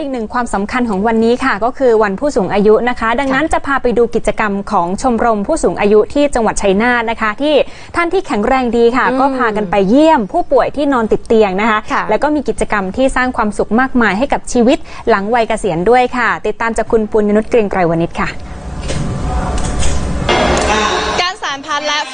อีกหนึ่งความสำคัญของวันนี้ค่ะ ก็คือวันผู้สูงอายุนะคะ ดังนั้นจะพาไปดูกิจกรรมของชมรมผู้สูงอายุที่จังหวัดชัยนาทนะคะ ที่ท่านที่แข็งแรงดีค่ะ ก็พากันไปเยี่ยมผู้ป่วยที่นอนติดเตียงนะคะค่ะแล้วก็มีกิจกรรมที่สร้างความสุขมากมายให้กับชีวิตหลังวัยเกษียณด้วยค่ะ ติดตามจากคุณปุญญนุชเกรียงไกรวณิชค่ะ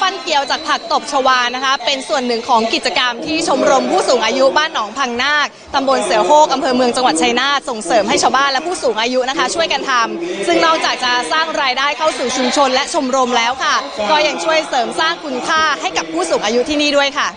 ฟันเกียวจากผักตบชวานะคะ เป็นส่วนหนึ่งของกิจกรรมที่ชมรมผู้สูงอายุบ้านหนองพังนาคตำบลเสือโฮกอำเภอเมืองจังหวัดชัยนาทส่งเสริมให้ชาวบ้านและผู้สูงอายุนะคะ ช่วยกันทำซึ่งนอกจากจะสร้างรายได้เข้าสู่ชุมชนและชมรมแล้วค่ะ ก็ยังช่วยเสริมสร้างคุณค่าให้กับผู้สูงอายุที่นี่ด้วยค่ะ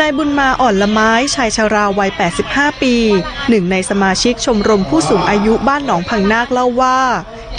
นายบุญมาอ่อนละไม้ชายชาราวัย 85 ปี หนึ่งในสมาชิกชมรมผู้สูงอายุบ้านหนองพังนาคเล่าว่า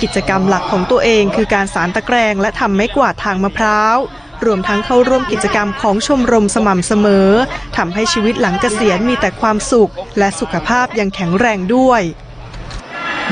กิจกรรมหลักของตัวเองคือการสารตะแกรงและทำไม้กวาดทางมะพร้าว รวมทั้งเข้าร่วมกิจกรรมของชมรมสม่ำเสมอทำให้ชีวิตหลังเกษียณมีแต่ความสุข และสุขภาพยังแข็งแรงด้วย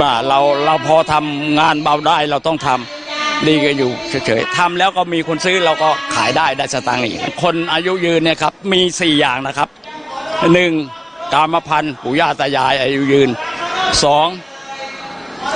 บ่าเราเราพอทำงานเบาได้เราต้องทำดีก็อยู่เฉยๆทำแล้วก็มีคนซื้อเราก็ขายได้ได้สตางค์อีก คนอายุยืนเนี่ยครับมี 4 อย่างนะครับหนึ่งกามพันธุ์ปู่ย่าตายายอายุยืนสอง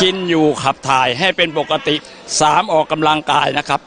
กินอยู่ขับถ่ายให้เป็นปกติสามออกกำลังกายนะครับ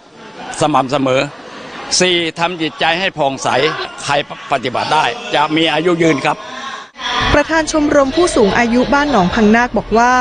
สม่ำเสมอสี่ทำจิตใจให้ผ่องใส ใครปฏิบัติได้ จะมีอายุยืนครับ ประธานชมรมผู้สูงอายุบ้านหนองพังนาคบอกว่า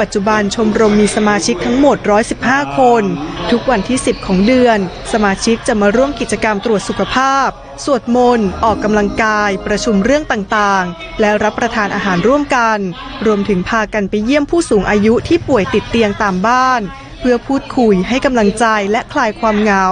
ปัจจุบันชมรมมีสมาชิกทั้งหมด 115 คน ทุกวันที่ 10 ของเดือน สมาชิกจะมาร่วมกิจกรรมตรวจสุขภาพ สวดมนต์ ออกกำลังกาย ประชุมเรื่องต่างๆ และรับประทานอาหารร่วมกัน รวมถึงพากันไปเยี่ยมผู้สูงอายุที่ป่วยติดเตียงตามบ้าน เพื่อพูดคุยให้กำลังใจและคลายความเหงา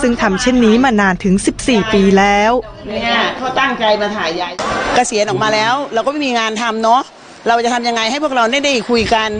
ซึ่งทำเช่นนี้มานานถึง 14 ปีแล้วเนี่ยเขาตั้งใจมาถ่ายยายเกษียณออกมาแล้ว เราก็ไม่มีงานทำเนาะ เราจะทำยังไงให้พวกเราได้ได้คุยกัน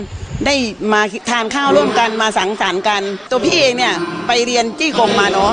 ได้มาทานข้าวร่วมกันมาสังสรรค์กัน ตัวพี่เองเนี่ยไปเรียนจี้กงมาเนาะ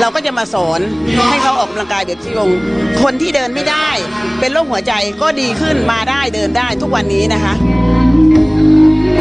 เราก็จะมาสอนให้เขาออกกำลังกายแบบจี้กงคนที่เดินไม่ได้ เป็นโรคหัวใจก็ดีขึ้นมาได้เดินได้ทุกวันนี้นะคะ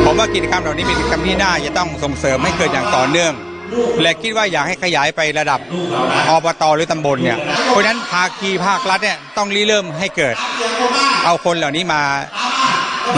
ผมว่ากิจกรรมเหล่านี้เป็นกิจกรรมที่น่าจะต้องส่งเสริมให้เกิดอย่างต่อเนื่อง และคิดว่าอยากให้ขยายไประดับอบตหรือตำบลเนี่ยเพราะฉะนั้นภาคีภาครัฐเนี่ยต้องริเริ่มให้เกิด เอาคนเหล่านี้มา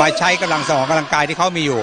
มาใช้กำลังสมองกำลังกายที่เขามีอยู่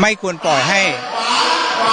ไม่ควรปล่อยให้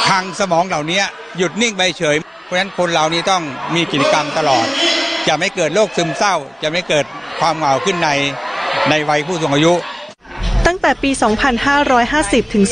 ทางสมองเหล่านี้หยุดนิ่งไปเฉย เพราะฉะนั้นคนเรานี้ต้องมีกิจกรรมตลอด จะไม่เกิดโรคซึมเศร้า จะไม่เกิดความเหงาขึ้นในในวัยผู้สูงอายุ ตั้งแต่ปี 2550 ถึง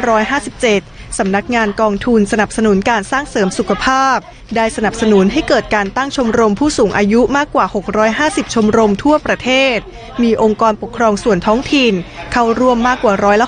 2557 สำนักงานกองทุนสนับสนุนการสร้างเสริมสุขภาพ ได้สนับสนุนให้เกิดการตั้งชมรมผู้สูงอายุมากกว่า 650 ชมรมทั่วประเทศ มีองค์กรปกครองส่วนท้องถิ่น เข้าร่วมมากกว่าร้อยละ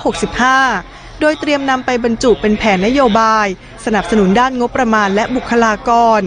65 โดยเตรียมนำไปบรรจุเป็นแผนนโยบาย สนับสนุนด้านงบประมาณและบุคลากร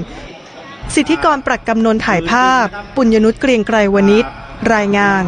สิทธิกรปรักกำนนถ่ายภาพ ปุญญนุชเกรียงไกรวณิชรายงาน